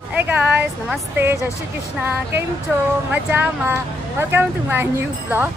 Hey guys, namaste, Jai Shri Krishna, Kim Cho, Majama. Welcome to my new vlog.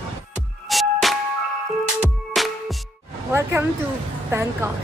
Welcome to Bangkok.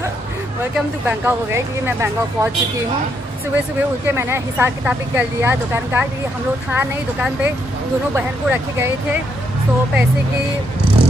Welcome to Bangkok हो गए क्योंकि मैं Bangkok पहुँच चुकी हूँ सुबह सुबह उठ के मैंने हिसाब किताब भी कर लिया दुकान का क्योंकि हम लोग था नहीं दुकान पे दोनों बहन को रखे गए थे तो पैसे की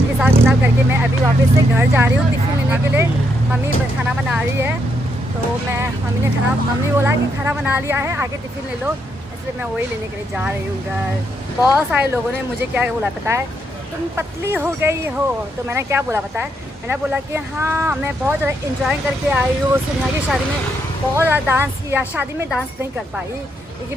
हिसाब किताब करके मैं अभी वापस से घर जा रही हूँ टिफ़िन लेने के लिए मम्मी खाना बना रही है तो मैं, मम्मी ने खाना मम्मी बोला कि खाना बना लिया है, आगे टिफ़िन ले लो। इसलिए मैं वही लेने के लिए जा रही हूँ घर। बहुत सारे लोगों ने मुझे क्या बोला पता है? तुम पतली हो गई हो। तो मैंने क्या बोला पता है? मैंने बोला कि हाँ मैं बहुत ज़्यादा इंजॉय करके आई हूँ। सुनिया की शादी में बहुत ज़्यादा डांस किया। शादी में डांस नहीं कर पाई, क्योंकि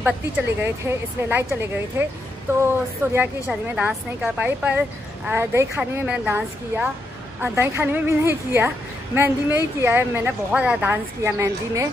बत्ती चले गए थे, इसलिए लाइट चले गए थे। तो सूर्या की शादी में डांस नहीं कर पाई, पर दही खाने में मैंने डांस किया। दही खाने में भी नहीं किया। मेहंदी में ही किया है। मैंने बहुत ज़्यादा डांस किया मेहंदी में।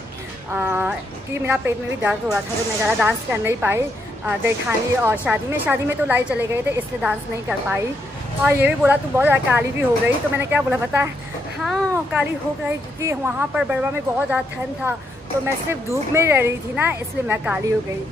कि मेरा पेट में भी दर्द हो रहा था तो मैं ज़्यादा डांस कर नहीं पाई। दही खानी और शादी में शादी में तो लाइट चले गए थे, इसलिए डांस नहीं कर पाई। और ये भी बोला, तू बहुत ज़्यादा काली भी हो गई। तो मैंने क्या बोला पता है हाँ काली हो गई, क्योंकि वहाँ पर बड़वा में बहुत ज़्यादा ठंड था तो मैं सिर्फ़ धूप में रह रही थी ना, इसलिए मैं काली हो गई।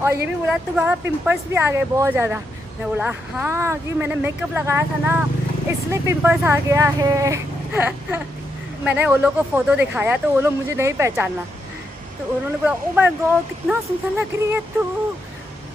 और ये भी बोला तुम्हारा पिम्पल्स भी आ गए बहुत ज़्यादा। मैं बोला हाँ कि मैंने मेकअप लगाया था ना इसलिए पिम्पल्स आ गया है। मैंने लोग को फ़ोटो दिखाया तो वो लोग मुझे नहीं पहचाना तो उन्होंने बोला ओ माय गॉड कितना सुंदर लग रही है तू।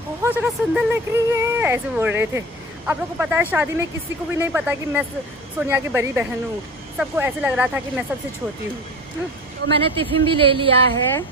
बहुत ज़्यादा सुंदर लग रही है। ऐसे बोल रहे थे। आप लोग को पता है, शादी में किसी को भी नहीं पता कि मैं सोनिया की बड़ी बहन हूँ। सबको ऐसे लग रहा था कि मैं सबसे छोटी हूँ। तो मैंने टिफ़िन भी ले लिया है।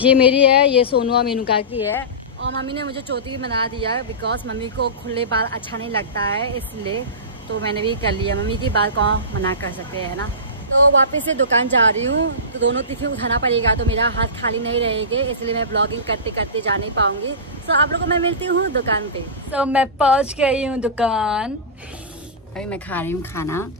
ये मेरी है, ये सोनुआ मेनुका की है। और मम्मी ने मुझे चौथी भी बना दिया बिकॉज़ मम्मी को खुले बाल अच्छा नहीं लगता है, इसलिए तो मैंने भी कर लिया। मम्मी की बात कौन मना कर सकते हैं ना? तो वापस से दुकान जा रही हूँ। तो दोनों टिफ़िन उठाना पड़ेगा तो मेरा हाथ खाली नहीं रहेगा इसलिए मैं ब्लॉगिंग करते करते जा नहीं पाऊँगी। तो आप लोगों को मैं मिलती हूँ दुकान पे। तो मैं पहुँच गई हूँ दुकान। अभी मैं खा रही हूँ खाना।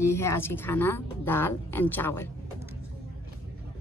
ये है आज की खाना दाल एंड चावल।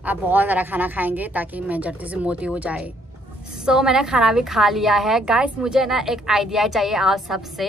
आप बहुत ज़्यादा खाना खाएँगे ताकि मैं जल्दी से मोती हो जाए। सो so, मैंने खाना भी खा लिया है। गाइस मुझे ना एक आइडिया चाहिए आप सबसे।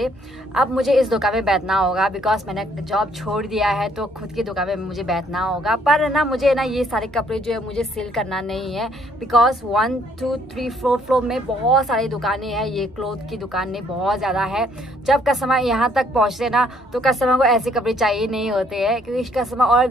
अब मुझे इस दुकान में बैठना होगा बिकॉज़ मैंने जॉब छोड़ दिया है तो खुद की दुकान में मुझे बैठना होगा। पर ना मुझे ना ये सारे कपड़े जो है मुझे सेल करना नहीं है because one two three floor floor में बहुत सारी दुकानें हैं। ये क्लोथ की दुकानें बहुत ज़्यादा है। जब कस्टमर यहाँ तक पहुँचते ना तो कस्टमर को ऐसे कपड़े चाहिए नहीं होते हैं। क्योंकि कस्टमर और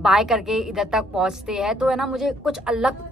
बाय करके इधर तक पहुँचते हैं। तो है ना मुझे कुछ अलग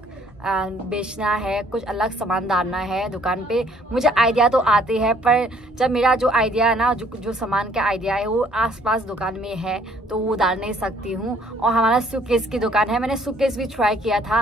बेचना है, कुछ अलग सामान डालना है दुकान पे। मुझे आइडिया तो आते हैं, पर जब मेरा जो आइडिया है ना, जो जो सामान का आइडिया है, वो आसपास दुकान में है तो वो डाल नहीं सकती हूँ। और हमारा सुकेस की दुकान है, मैंने सुकेस भी ट्राई किया था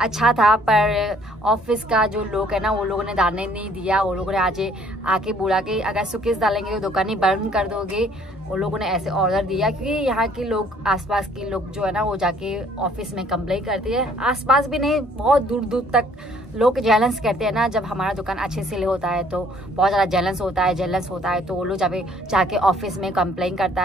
अच्छा था, पर ऑफ़िस का जो लोग है ना, वो लोगों ने डालने नहीं दिया। वो लोगों ने आज, आके बोला कि अगर सुकेस डालेंगे तो दुकान ही बंद कर दोगे। वो लोगों ने ऐसे ऑर्डर दिया क्योंकि यहाँ के लोग आसपास के लोग जो है ना वो जाके ऑफ़िस में कंप्लेन करते हैं। आसपास भी नहीं बहुत दूर दूर तक लोग जेलेंस करते हैं ना जब हमारा दुकान अच्छे से ले होता है तो बहुत ज़्यादा जेलेंस होता है जेलेंस होता है तो वो लोग जब जाके ऑफ़िस में कंप्लेन करता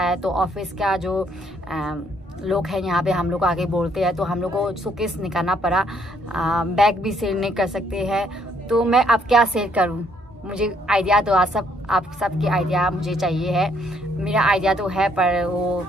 है। तो ऑफ़िस का जो आ, लोग हैं यहाँ पे हम लोग आगे बोलते हैं तो हम लोग को सुकेस निकालना पड़ा। बैग भी सेल नहीं कर सकते हैं। तो मैं अब क्या सेल करूँ? मुझे आइडिया तो आप सब, आप सबकी आइडिया मुझे चाहिए है। मेरा आइडिया तो है, पर वो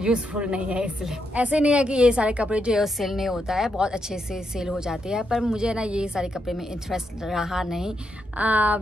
यूज़फुल नहीं है, इसलिए। ऐसे नहीं है कि ये सारे कपड़े जो है सेल नहीं होता है, बहुत अच्छे से सेल हो जाते हैं, पर मुझे ना ये सारे कपड़े में इंटरेस्ट रहा नहीं।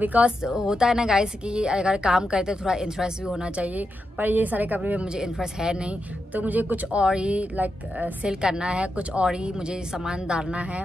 बिकॉज़ होता है ना गाइस कि अगर काम करते थोड़ा इंटरेस्ट भी होना चाहिए, पर ये सारे कपड़े में मुझे इंटरेस्ट है नहीं। तो मुझे कुछ और ही लाइक सेल करना है, कुछ और ही मुझे सामान डालना है।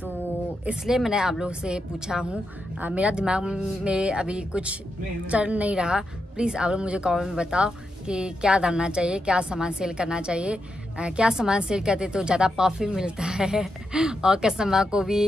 तो इसलिए मैंने आप लोग से पूछा हूँ। मेरा दिमाग में अभी कुछ चल नहीं रहा। प्लीज़ आप लोग मुझे कमेंट में बताओ कि क्या डालना चाहिए क्या सामान सेल करना चाहिए। आ, क्या सामान सेल करते तो ज़्यादा प्रॉफिट मिलता है और कस्टमर को भी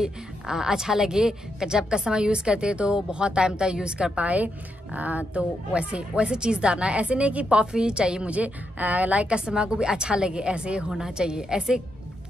आ, अच्छा लगे। जब कस्टमर यूज़ करते तो बहुत टाइम तक यूज़ कर पाए। आ, तो वैसे वैसे चीज़ डालना है। ऐसे नहीं कि प्रॉफिट चाहिए मुझे। लाइक कस्टमर को भी अच्छा लगे ऐसे होना चाहिए। ऐसे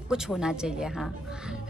कुछ होना चाहिए हाँ।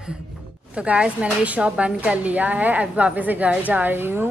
तो गाइस मैंने ये शॉप बंद कर लिया है। अभी वापस से घर जा रही हूँ।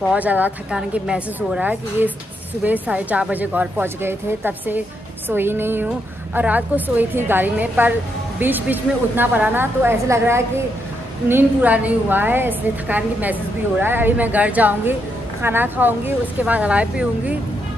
बहुत ज़्यादा थकान के महसूस हो रहा है कि ये सुबह साढ़े चार बजे घर पहुँच गए थे, तब से सोई नहीं हूँ। और रात को सोई थी गाड़ी में, पर बीच बीच में उठना पड़ा ना तो ऐसे लग रहा है कि नींद पूरा नहीं हुआ है, इसलिए थकान की महसूस भी हो रहा है। अभी मैं घर जाऊँगी, खाना खाऊँगी, उसके बाद हवाई पीऊँगी,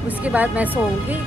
उसके बाद मैं सोऊँगी।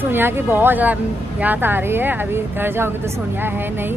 सोनिया की बहुत ज़्यादा याद आ रही है। अभी घर जाऊँगी तो सोनिया है नहीं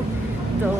तो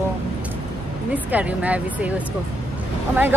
मिस कर रही हूँ मैं अभी से उसको। और मैं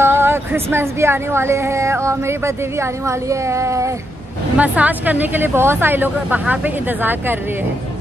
क्रिसमस भी आने वाले हैं और मेरी बर्थडे भी आने वाली है। मसाज करने के लिए बहुत सारे लोग बाहर पे इंतज़ार कर रहे हैं।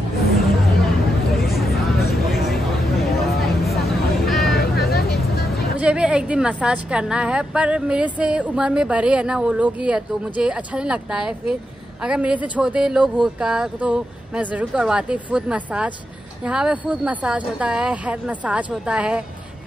मुझे भी एक दिन मसाज करना है, पर मेरे से उम्र में बड़े हैं ना वो लोग ही है तो मुझे अच्छा नहीं लगता है। फिर अगर मेरे से छोटे लोग होगा तो मैं ज़रूर करवाती फुट मसाज यहाँ पे फुट मसाज होता है हेड मसाज होता है।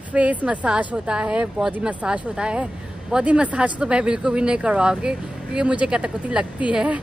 फेस मसाज होता है बॉडी मसाज होता है। बॉडी मसाज तो मैं बिल्कुल भी नहीं करवाऊँगी, क्योंकि मुझे कतकुती लगती है।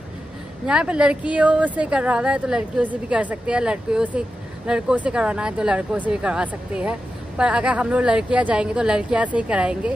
यहाँ पे लड़कियों से करवाना है तो लड़कियों से भी कर सकते हैं, लड़कियों से, लड़कों से करवाना है तो लड़कों से भी करवा सकते हैं। पर अगर हम लोग लड़कियाँ जाएँगे तो लड़कियाँ से ही कराएँगे।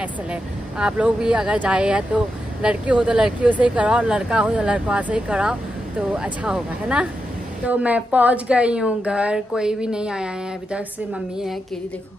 ऐसा है। आप लोग भी अगर जाए हैं तो लड़की हो तो लड़कियों से ही कराओ, लड़का हो तो लड़का से ही कराओ तो अच्छा होगा, है ना? तो मैं पहुँच गई हूँ घर, कोई भी नहीं आया है, अभी तक से मम्मी है, अकेली देखो।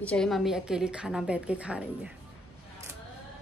बेचारी मम्मी अकेली खाना बैठ के खा रही है।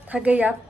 थक गई आप?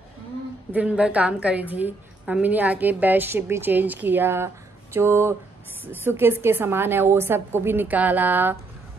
दिन भर काम करी थी। मम्मी ने आके बेड शीट भी चेंज किया, जो सुकेस के सामान है, वो सबको भी निकाला,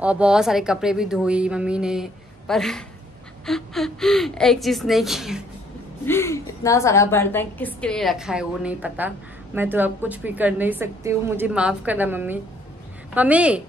और बहुत सारे कपड़े भी धोई मम्मी ने, पर एक चीज़ नहीं की। इतना सारा बर्तन किसके लिए रखा है वो नहीं पता। मैं तो अब कुछ भी कर नहीं सकती हूँ मुझे माफ़ करना मम्मी। मम्मी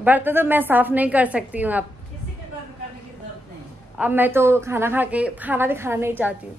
बर्तन तो मैं साफ़ नहीं कर सकती हूँ अब। अब मैं तो खाना खा के खाना भी खाना नहीं चाहती हूँ।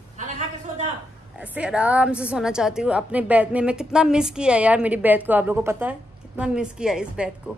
ऐसे आराम से सोना चाहती हूँ अपने बैद में। मैं कितना मिस किया यार मेरी बैद को आप लोगों को पता है? कितना मिस किया इस बैद को।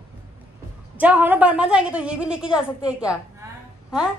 जब हम लोग बर्मा जाएँगे तो ये भी लेके जा सकते हैं क्या? हाँ, हाँ?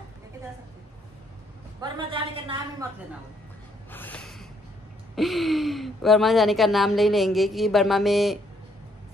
बर्मा जाने का नाम ही मत लेना बर्मा जाने का नाम ले लेंगे कि बर्मा में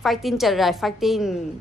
फाइटिंग चल रहा है फाइटिंग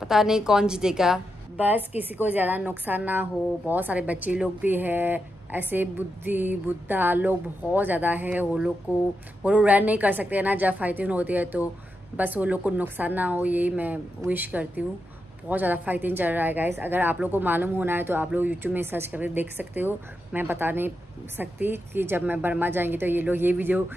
पता नहीं कौन जीतेगा। बस किसी को ज़्यादा नुकसान ना हो, बहुत सारे बच्चे लोग भी है, ऐसे बुद्धि, बुद्धा लोग बहुत ज़्यादा है, वो लोग को, वो लोग रन नहीं कर सकते ना, जब फाइटिंग होती है तो। बस वो लोग को नुकसान ना हो, यही मैं विश करती हूँ। बहुत ज़्यादा फाइटिंग चल रहा है गाइस अगर आप लोग को मालूम होना है तो आप लोग यूट्यूब में सर्च करके देख सकते हो. मैं बता नहीं सकती कि जब मैं बर्मा जाएँगी तो ये लोग ये वीडियो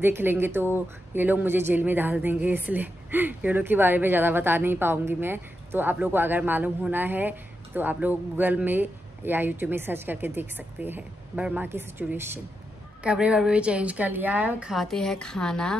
देख लेंगे तो ये लोग मुझे जेल में डाल देंगे, इसलिए ये लोग के बारे में ज़्यादा बता नहीं पाऊँगी मैं. तो आप लोग को अगर मालूम होना है तो आप लोग गूगल में या यूट्यूब में सर्च करके देख सकते हैं बर्मा की सिचुएशन कपड़े वपड़े भी चेंज कर लिया है खाते हैं खाना.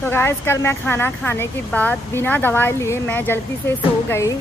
तो गाइस कल मैं खाना खाने के बाद बिना दवाई लिए मैं जल्दी से सो गई.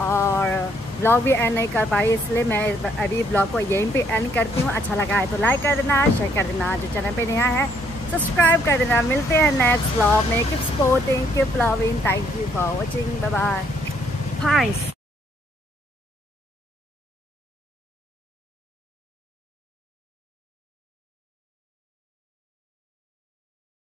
और ब्लॉग भी एंड नहीं कर पाई, इसलिए मैं अभी ब्लॉग को यहीं पे एंड करती हूँ। अच्छा लगा है तो लाइक कर देना शेयर कर देना। जो चैनल पे नया है सब्सक्राइब कर देना। मिलते हैं नेक्स्ट ब्लॉग में। Keep supporting keep loving thank you for watching bye bye